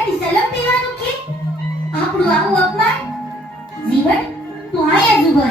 મારાથી સલમ લેવાનું કે આપણું આવું અપમાન? જીવન તું અહીંયા જ ઊભો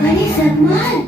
અરે સદમાન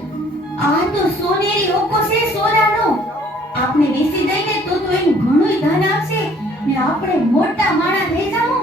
આ તો સોનેરી ઓકો છે, સોનાનો. આપણે વેચી દઈને તો તો એનું ઘણું ધન આવશે ને આપણે મોટા માણા થઈ જાવું